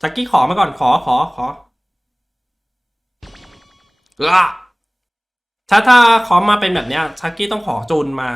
ชักกี้ขอมาก่อนขอขอขอเออถ้าถ้าขอมาเป็นแบบเนี้ยชักกี้ต้องขอจูนมา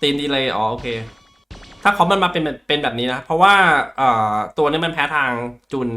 ตีนดีเลยอ๋อโอเค ถ้าขอมันมาเป็นแบบเป็นแบบนี้นะ เพราะว่าเอ่อตัวนี้มันแพ้ทางจุน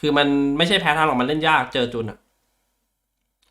คือมันไม่ใช่แพ้ทางหรอกมันเล่นยากเจอจุนอะ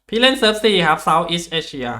พี่เล่นเซิร์ฟซีครับ South East Asia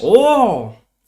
โอ้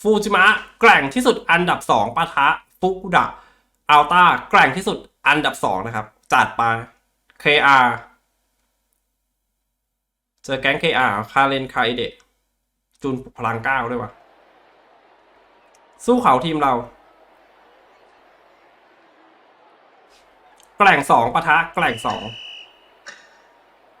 ฟูจิมะแกร่งที่สุดอันดับสองปะทะฟุกุดะอัลต้าแกร่งที่สุดอันดับสองนะครับ จัดไป KR เจอแก๊ง KR คาเลนคาอิเดะจุนพลังก้าวด้วยวะสู้เขาทีมเรา แกล่งสองปะทะแกล่งสอง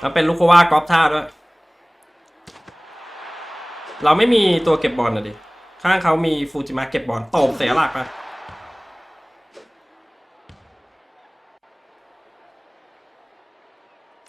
แล้วเป็นลูกโควากอล์ฟท่าด้วย เราไม่มีตัวเก็บบอลนะดิ ข้างเขามีฟูจิมะเก็บบอลตบเสียหลักไป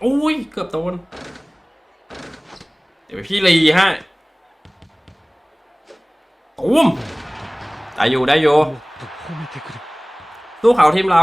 อุ้ย เกือบโดน เดี๋ยวพี่ลีฮะตุ้มได้อยู่ได้อยู่สู้เขาทีมเรา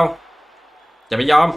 จะไม่ยอม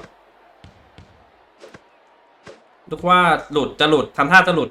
นึกว่าหลุดจะหลุดทำท่าจะหลุด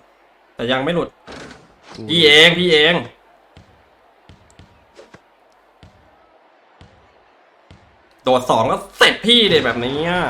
แต่ยังไม่หลุด พี่เองพี่เองโดดสองก็เสร็จพี่เลยแบบนี้อะ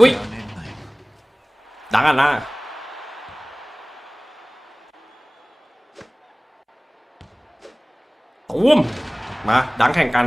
อุ้ยดังอะนะตุ้มมา ดังแข่งกัน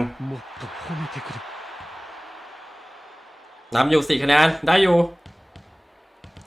นำอยู่สี่คะแนน ได้อยู่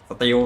สติล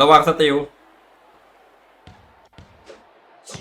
ระวังสติล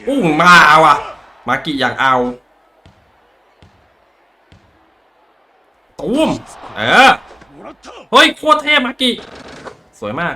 อู้มาเอาอะมากิอยากเอาตูมเออ เฮ้ย โคตรเทพมากิ สวยมาก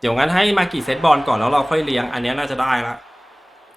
เดี๋ยวงั้นให้มากิเซตบอลก่อนแล้วเราค่อยเลี้ยง อันนี้น่าจะได้ละ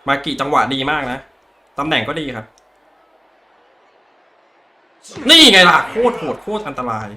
มากิจังหวะดีมากนะ ตำแหน่งก็ดีครับ นี่ไงล่ะโคตรโหดโคตรอันตราย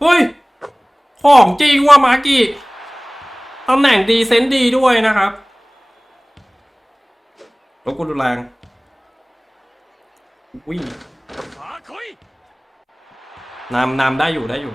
เฮ้ย ของจริงว่ามากิตำแหน่งดีเซนดีด้วยนะครับรบกวนรุนแรงวิ่งนำนำได้อยู่ได้อยู่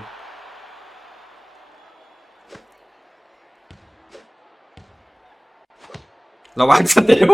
ระวังสเตล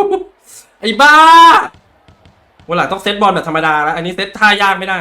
ไอ้บ้า วันหลังต้องเซตบอลแบบธรรมดาแล้ว อันนี้เซตท่ายากไม่ได้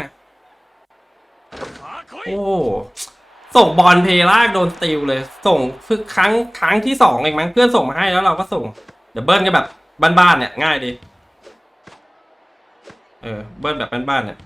โอ้ ส่งบอลเพลากโดนติวเลย ส่งคือครั้งครั้งที่สองเองมั้งเพื่อนส่งมาให้แล้วเราก็ส่ง เดี๋ยวเบิ้ลก็แบบบ้านๆเนี่ยง่ายดี เออเบิ้ลแบบบ้านๆเนี่ย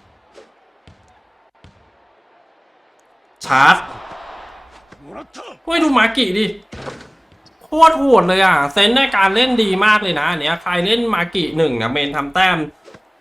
ชาร์จเฮ้ยดูมากิดิโคตรโหดเลยอะ เซนในการเล่นดีมากเลยนะเนี้ยใครเล่นมากิหนึ่งนะเมนทำแต้ม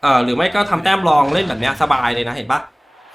เอ่อหรือไม่ก็ทำแต้มลองเล่นแบบเนี้ยสบายเลยนะเห็นปะ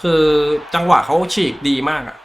คือจังหวะเขาฉีกดีมากอะ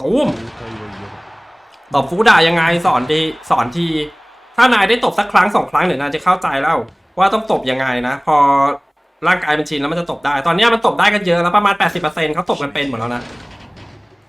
ตูมตบฟูดายังไงสอนดีสอนที ถ้านายได้ตบสักครั้งสองครั้งเดี๋ยวนายจะเข้าใจแล้ว ว่าต้องตบยังไงนะ พอร่างกายมันชินแล้วมันจะตบได้ ตอนนี้มันตบได้กันเยอะแล้วประมาณ 80%เขาตบกันเป็นหมดแล้วนะ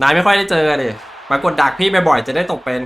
นายไม่ค่อยได้เจอเลยมากดดักพี่บ่อยๆจะได้ตบเป็น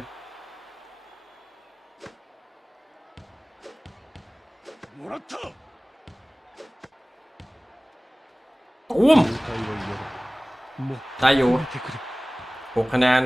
もらった ตูม 交代は嫌だもっ ได้อยู่ と褒めてくれ หกคะแนน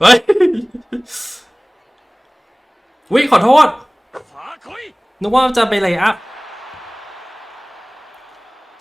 เฮ้ย วิขอโทษ さあ来い นึกว่าจะไปเลยอัพ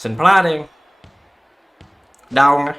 ฉันพลาดเอง เดาไง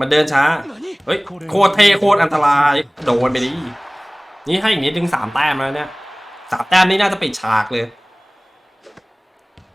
มันเดินช้า 何 เฮ้ย โคตรเท่โคตรอันตราย โดนไปดิ นี่ให้อีกนิดถึงสามแต้มแล้วเนี่ยสามแต้มนี่น่าจะปิดฉากเลย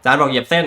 จานบอกเหยียบเส้น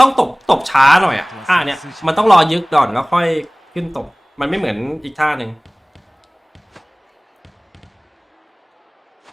ต้องตบตบช้าหน่อยอะท่าเนี่ยมันต้องรอยึกก่อนแล้วค่อยขึ้นตบ มันไม่เหมือนอีกท่าหนึ่ง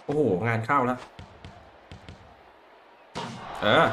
โอ้โห งานเข้าแล้ว เออ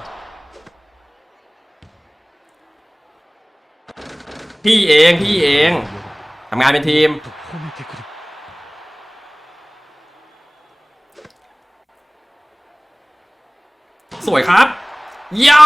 พี่เอง พี่เอง ทำงานเป็นทีม สวยครับยา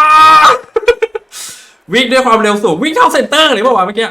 วิ่งด้วยความเร็วสูง วิ่งเท่าเซนเตอร์หรือเปล่าวานเมื่อกี้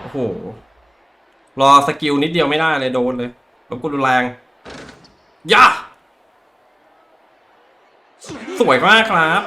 โอ้โห รอสกิลนิดเดียวไม่ได้เลยโดนเลยแล้วกุลแรงยาสวยมากครับ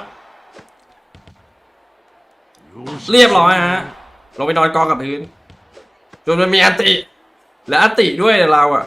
เรียบร้อยฮะลงไปนอนกองกับพื้นจนมันมีอัติ และอัติด้วยเราอะ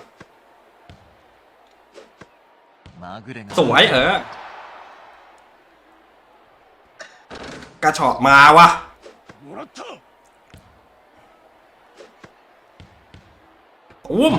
สวยเออกระชอกมาวะอุ้ม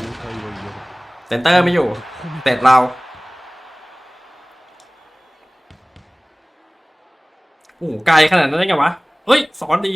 เซนเตอร์ไม่อยู่เตะเรา โอ้โไกลขนาดนั้นได้ไงวะ เฮ้ย สอนดี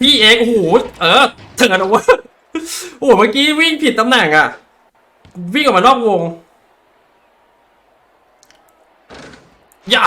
พี่เองโอ้โหเออถึงอันวะโอ้โเมื่อกี้วิ่งผิดตำแหน่งอะวิ่งออกมารอบวง อย่า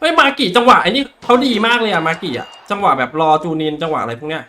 ไม่มากี่จังหวะไอ้นี่เขาดีมากเลยอะมากี่อะจังหวะแบบรอจูนินจังหวะอะไรพวกเนี้ย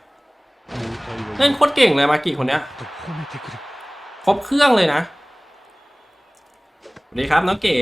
เล่นโคตรเก่งเลยมากี่คนเนี้ยครบเครื่องเลยนะดีครับน้องเก๋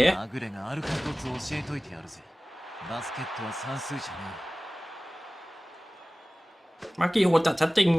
มากี่โหจัดชัดจริง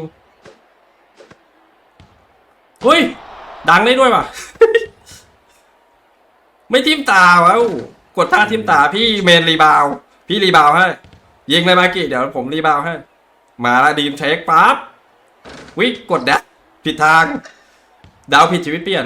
เฮ้ยดังได้ด้วยป่ะ ไม่ทิมตาวะอู้กดท่าทิมตาพี่เมนรีบาว พี่รีบาวให้ยิงเลยมากี่เดี๋ยวผมรีบาวให้ มาละดีมเช็คปั๊บวิกดแดดผิดทาง ดาวผิดชีวิตเปลี่ยน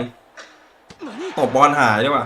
ตบบอลหายด้วยว่ะ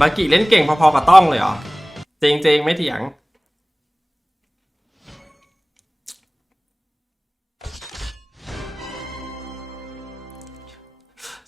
มากิเล่นเก่งพอๆกับต้องเลยเหรอจริงๆ ไม่เถียง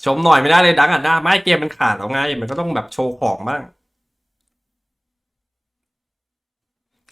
ชมหน่อยไม่ได้เลยดังอัดหน้าไม่เกมมันขาดแล้วไง มันก็ต้องแบบโชว์ของบ้าง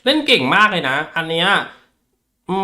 เล่นเก่งมากเลยนะ อันเนี้ย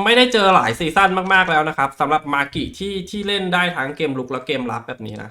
ไม่ได้เจอหลายซีซั่นมากๆแล้วนะครับสำหรับมากิที่ที่เล่นได้ทั้งเกมลุกและเกมรับแบบนี้นะ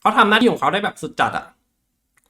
เขาทำหน้าที่ของเขาได้แบบสุดจัดอะ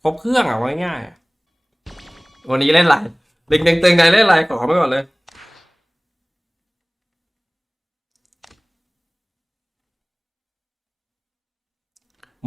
ครบเครื่องอะว่าง่ายๆวันนี้เล่นไรเด็กๆตึงๆไหนเล่นไรขอเขาไปก่อนเลย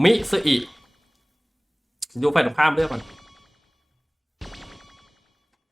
มิสอิดูฝ่ายตรงข้ามเรื่องก่อน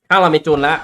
ข้าเรามีจุนแล้ว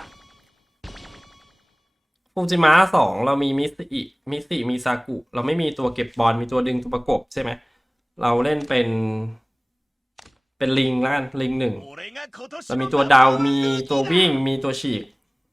ฟูจิมะสองเรามีมิสอิมิสิมีซากุ เราไม่มีตัวเก็บบอลมีตัวดึงตัวประกบใช่ไหม เราเล่นเป็น เป็นลิงแล้วกันลิงหนึ่งเรามีตัวดาวมีตัววิ่งมีตัวฉีก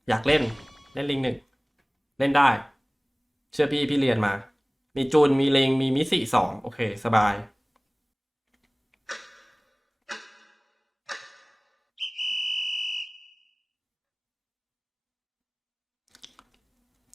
อยากเล่นเล่นลิงหนึ่งเล่นได้ เชื่อพี่พี่เรียนมา มีจูนมีเลงมีมิสิสองโอเค สบาย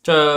เจอ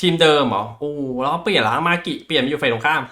ทีมเดิมเหรอโอ้แล้วเปลี่ยนแล้วมากิเปลี่ยนไปอยู่ฝ่ายตรงข้าม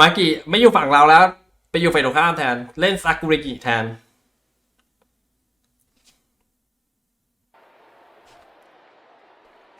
มากิไม่อยู่ฝั่งเราแล้ว ไปอยู่ฝ่ายตรงข้ามแทน เล่นซากุริกิแทน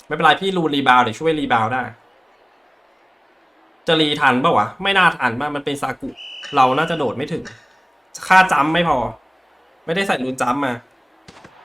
ไม่เป็นไรพี่รูนรีบาวเดี๋ยวช่วยรีบาวได้ จะรีทันปะวะ ไม่น่าทันป่ะมันเป็นซากุ เราน่าจะโดดไม่ถึง ค่าจัมป์ไม่พอ ไม่ได้ใส่รูนจัมป์มา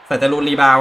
ใส่แต่รูนรีบาว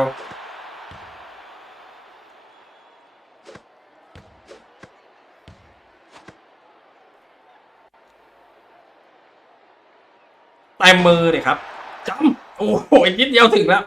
ต็มมือเลยครับจัมป์โอ้โหนิดเดียวถึงแล้ว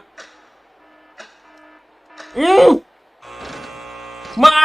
อืมไม่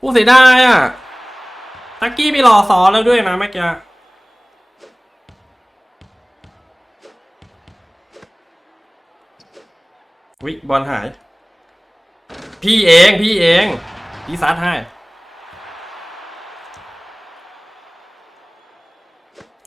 กูเสียดายอะ ตักกี้ไปรอซอนแล้วด้วยนะเมื่อกี้วิบอลหาย พี่เอง พี่เองพี่ซัดให้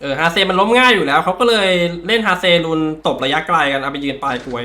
เออฮาเซมันล้มง่ายอยู่แล้วเขาก็เลยเล่นฮาเซรุนตบระยะไกลกันเอาไปยืนปลายกลวย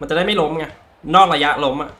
มันจะได้ไม่ล้มไงนอกระยะล้มอะ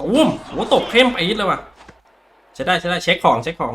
ตุ้มโหตกเข้มไปอีกเลยว่ะใช้ได้ใช้ได้เช็คของเช็คของ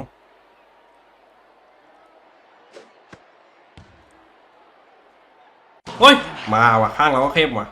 โอ้ยมาว่ะข้างเราก็เข้มว่ะ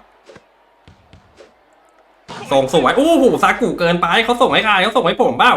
ส่งสวยโอ้โหซากุเกินไปเขาส่งให้ใครเขาส่งให้ผมเปล่า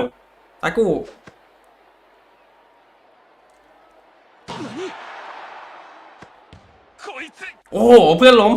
ซากุ โอ้โห เพื่อนล้ม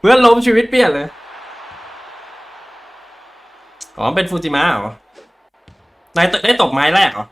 เพื่อนล้มชีวิตเปลี่ยนเลย อ๋อ เป็นฟูจิมะเหรอ นายได้ตกไม้แรกเหรอ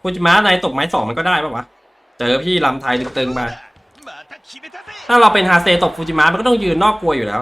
ฟูจิมะนายตกไม้สองมันก็ได้ปะวะ เจอพี่ลำไทยตึงๆมา ถ้าเราเป็นฮาเซตกฟูจิมะมันก็ต้องยืนนอกกลัวอยู่แล้ว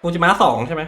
ฟูจิมะสองใช่ไหม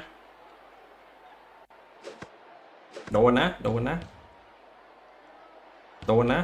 โดนนะ โดนนะ โดนนะ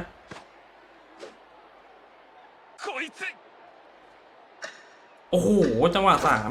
こいつ โอ้โห จังหวะสาม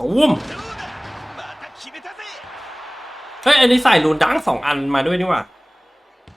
ตูม どうだまた決めたぜ เฮ้ย อันนี้ใส่รูนดังสองอันมาด้วยนี่หว่า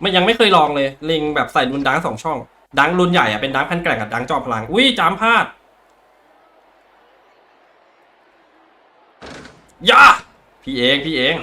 มันยังไม่เคยลองเลย ลิงแบบใส่รูนดังสองช่อง ดังรูนใหญ่อะเป็นดังพันแกร่งกับดังจอมพลัง อุ้ยจามพลาด ย่าพี่เองพี่เอง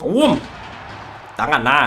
ตูมตั้งอันหน้า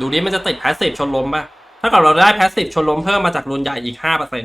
ดูนี้มันจะติดแพสซีฟชนลมป่ะ ถ้าเกิดเราได้แพสซีฟชนลมเพิ่มมาจากรุนใหญ่อีก 5%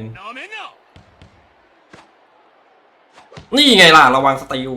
นี่ไงล่ะ ระวังสติล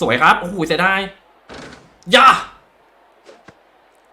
สวยครับ โอ้โหเสียดายย่า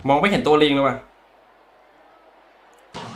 มองไม่เห็นตัวลิงเลยว่ะ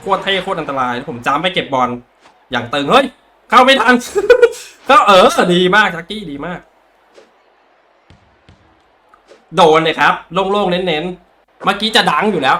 คตรเท่โคตรอันตราย ผมจ้ำไปเก็บบอลอย่างตึง เฮ้ย เข้าไม่ทัน ก็เออ ดีมากชักกี้ดีมาก โดนเลยครับ โล่งๆ เน้นๆ เมื่อกี้จะดังอยู่แล้ว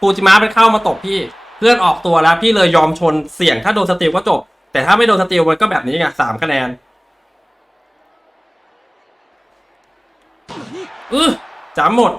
ฟูจิมะมันเข้ามาตบพี่ เพื่อนออกตัวแล้ว พี่เลยยอมชนเสี่ยงถ้าโดนสติลก็จบ แต่ถ้าไม่โดนสติลมันก็แบบนี้ไงสามคะแนนอือจำหมด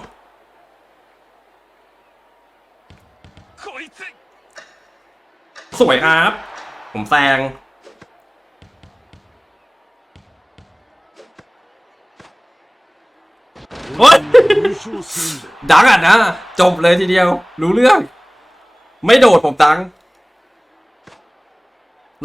สวยครับ ผมแซงโอ๊ยดังอะนะ จบเลยทีเดียว รู้เรื่อง ไม่โดดผมตัง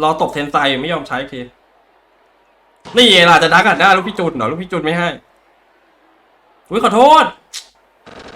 รอตกเทนไซไม่ยอมใช้คีนี่เอล่ะจะดังอะนะลูกพี่จุดเหรอลูกพี่จุดไม่ให้อุ้ยขอโทษ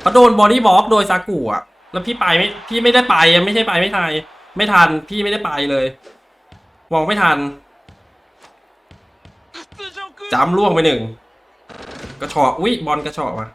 เขาโดนบอดี้บล็อกโดยซากุอะ แล้วพี่ไปไม่พี่ไม่ได้ไปไม่ใช่ไปไม่ทาย ไม่ทัน พี่ไม่ได้ไปเลย มองไม่ทันจำล่วงไปหนึ่ง กระชอกอุ้ยบอลกระชอว่ะ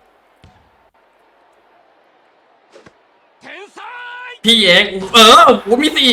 พี่เอง เออโอ้มีสี่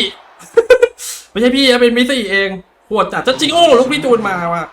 ไม่ใช่พี่เป็นมีสี่เองปวดจัดจะจริงโอ้ลูกพี่จูนมาว่ะ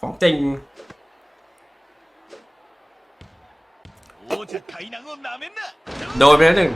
ของจริงโดนไปแล้วหนึ่ง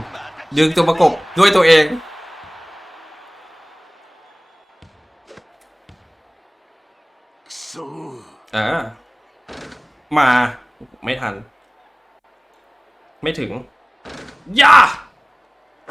ดึงตัวประกบด้วยตัวเอง くそ อ่า มา ไม่ทัน ไม่ถึง ย่า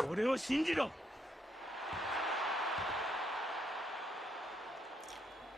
俺を信じろ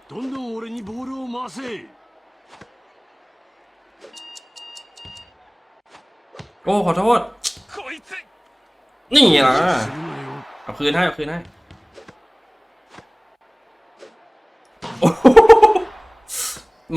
どんどん俺にボールを回せ โอ้ขอโทษ こいつ นี่ล่ะเอาคืนให้เอาคืนให้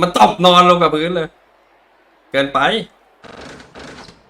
มันตบนอนลงกับพื้นเลย เกินไป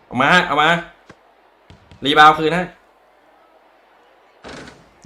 เอามาเอามารีบาวคืนให้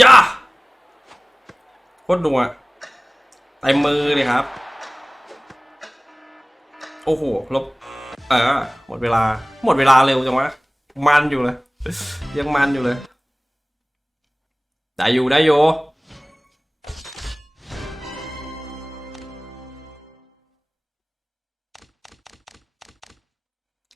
ย่าโคตรหนัวเต็มมือเลยครับ โอ้โหลบเออหมดเวลา หมดเวลาเร็วจังวะมันอยู่เลย ยังมันอยู่เลย ได้อยู่ได้อยู่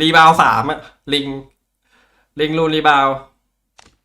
รีบาวสามอะลิง ลิงรูนรีบาว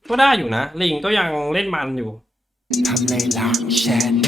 ก็ได้อยู่นะ ลิงก็ยังเล่นมันอยู่ทำในหลังแชนแน